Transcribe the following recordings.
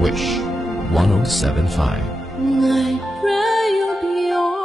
1075. I pray you'll be alright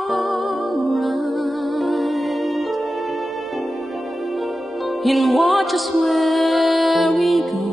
and watch us where we go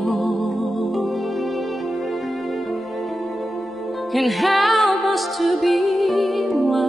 help us to be wise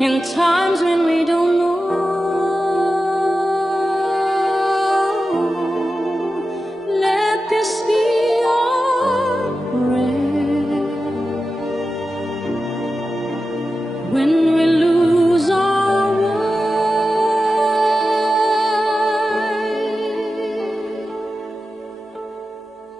in times when we don't know.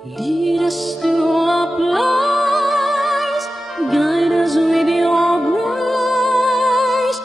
Lead us to a place, guide us with your grace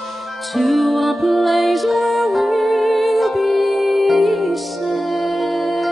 to a place where we'll be safe.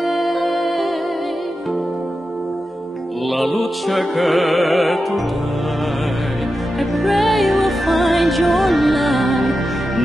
La luce che tu dai I pray you will find your light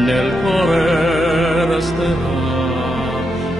nel cuore resterà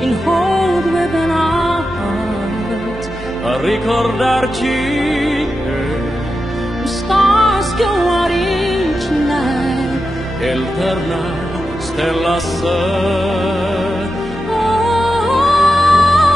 in hold within our hearts. a ricordarci. The stars go out each night Eterna stella sei oh, oh,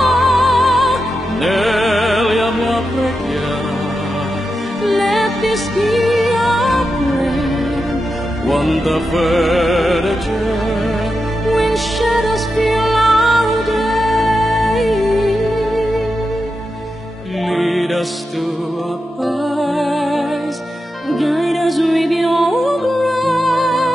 oh, Nelia mia preghiera. Let this be our prayer. Wonderful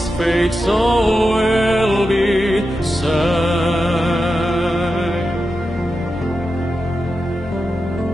give us faith so we'll be saved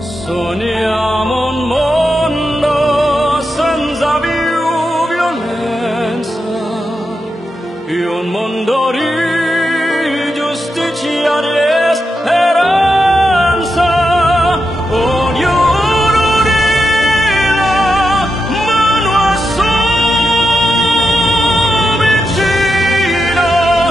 Sogniamo un mondo senza più violenza, un mondo di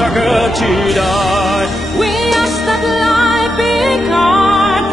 forza che ci We ask that life be kind.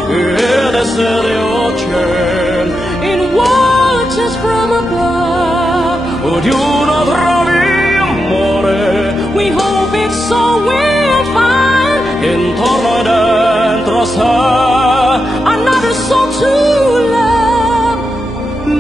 Essere ocean, in waters from above. ognuno trovi amore? We hope it's so we'll find. Intorno dentro sé. another soul to love.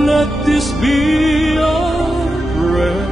Let this be our prayer,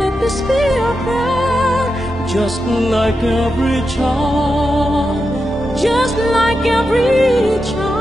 Let this be our prayer, just like every child. just like every child.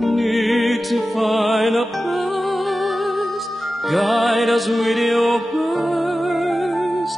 Need to find a place, guide us with your grace,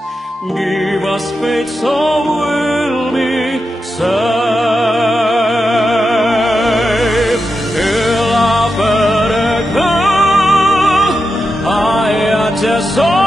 give us faith so we'll be saved. Che hai a Gesù in noi.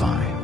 Wish